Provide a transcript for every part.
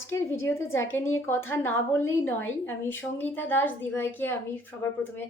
আজকের ভিডিওতে যাকে নিয়ে কথা না বললেই নয়, আমি সঙ্গীতা দাস দিভাইকে আমি সবার প্রথমে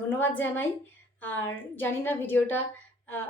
ধন্যবাদ জানাই। আর জানি না ভিডিওটা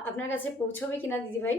আপনার কাছে পৌঁছবে কিনা দিদিভাই।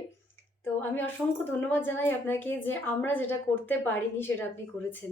তো আমি অসংখ্য ধন্যবাদ জানাই আপনাকে যে আমরা যেটা করতে পারিনি সেটা আপনি করেছেন।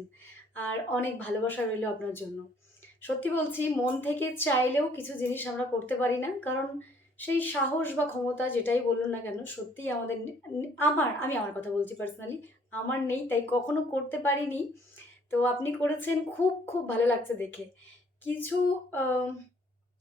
আর অনেক ভালোবাসা রইল আপনার জন্য। সত্যি বলছি, মন থেকে চাইলেও কিছু জিনিস আমরা করতে পারি না। কারণ সেই সাহস বা ক্ষমতা যেটাই বলুন না কেন, সত্যিই আমাদের আমার, আমি আমার কথা বলছি পার্সোনালি আমার নেই, তাই কখনো করতে পারিনি। তো আপনি করেছেন, খুব খুব ভালো লাগছে দেখে। কিছু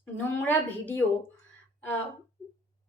নোংরা ভিডিও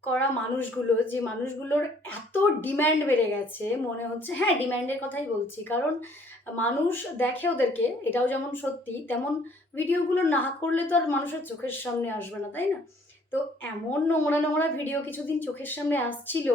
করা মানুষগুলো, যে মানুষগুলোর এত ডিম্যান্ড বেড়ে গেছে, মনে হচ্ছে হ্যাঁ ডিম্যান্ডের কথাই বলছি, কারণ মানুষ দেখে ওদেরকে, এটাও যেমন সত্যি, তেমন ভিডিওগুলো না করলে তো আর মানুষের চোখের সামনে আসবে না, তাই না? এমন নোংরা নোংরা ভিডিও কিছুদিন চোখের সামনে আসছিল।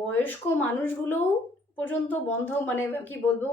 বয়স্ক মানুষগুলোও পর্যন্ত বন্ধ মানে কি বলব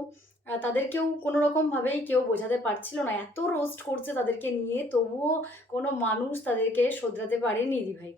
তাদেরকেও কোনো রকমভাবেই কেউ বোঝাতে পারছিল না। এত রোস্ট করছে তাদেরকে নিয়ে, তবুও কোনো মানুষ তাদেরকে শোধরাতে পারেনি ভাই।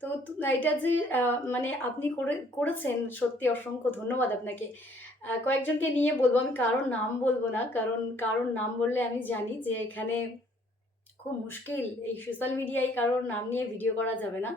তো এটা যে মানে আপনি করে, করেছেন, সত্যি অসংখ্য ধন্যবাদ আপনাকে। কয়েকজনকে নিয়ে বলব, আমি কারোর নাম বলব না, কারণ কারোর নাম বললে আমি জানি যে এখানে খুব মুশকিল এই সোশ্যাল মিডিয়ায় কারোর নাম নিয়ে ভিডিও করা যাবে না।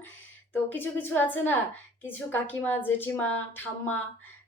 তো কিছু কিছু আছে না? কিছু কাকিমা, জেঠিমা, ঠাম্মা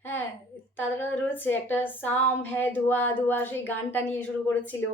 হ্যাঁ তারা রয়েছে। একটা সাম হ্যাঁ ধোয়া ধোয়া সেই গানটা নিয়ে শুরু করেছিল।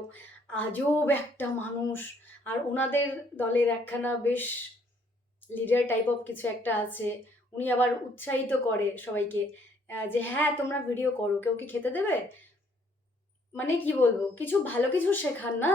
আজব একটা মানুষ। আর ওনাদের দলের একখানা বেশ লিডার টাইপ অফ কিছু একটা আছে। উনি আবার উৎসাহিত করে সবাইকে যে হ্যাঁ তোমরা ভিডিও করো। কেউ কি খেতে দেবে? মানে কি বলব? কিছু ভালো কিছু শেখান না?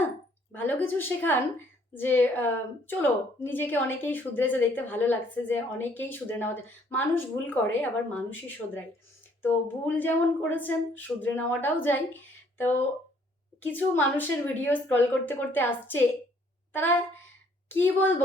ভালো কিছু শেখান যে চলো নিজেকে অনেকেই শুধরেছে, দেখতে ভালো লাগছে যে অনেকেই শুধরে নেওয়া। মানুষ ভুল করে, আবার মানুষই শোধরায়। তো ভুল যেমন করেছেন, শুধরে নেওয়াটাও যায়। তো কিছু মানুষের ভিডিও স্ক্রল করতে করতে আসছে, তারা কি বলব,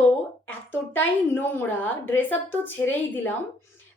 এতটাই নোংরা। ড্রেস আপ তো ছেড়েই দিলাম।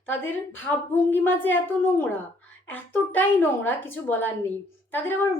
তাদের ভাবভঙ্গিমা যে এত নোংরা। এতটাই নোংরা, কিছু বলার নেই। তাদের আবার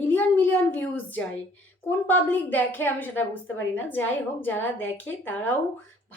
মিলিয়ন মিলিয়ন ভিউজ যায়। কোন পাবলিক দেখে আমি সেটা বুঝতে পারি না। যাই হোক, যারা দেখে তারাও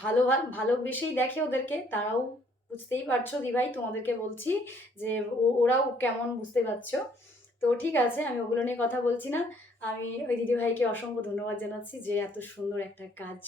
ভালো ভালোবেসেই দেখে ওদেরকে। তারাও বুঝতেই পারছ দিভাই তোমাদেরকে বলছি যে ওরাও কেমন বুঝতে পারছ। তো ঠিক আছে, আমি ওগুলো নিয়ে কথা বলছি না। আমি ওই দিদিভাইকে অসংখ্য ধন্যবাদ জানাচ্ছি যে এত সুন্দর একটা কাজ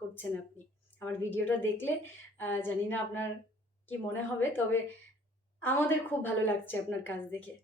করছেন আপনি। আমার ভিডিওটা দেখলে জানি না আপনার কি মনে হবে, তবে আমাদের খুব ভালো লাগছে আপনার কাজ দেখে।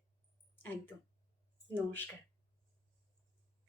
একদম। নমস্কার।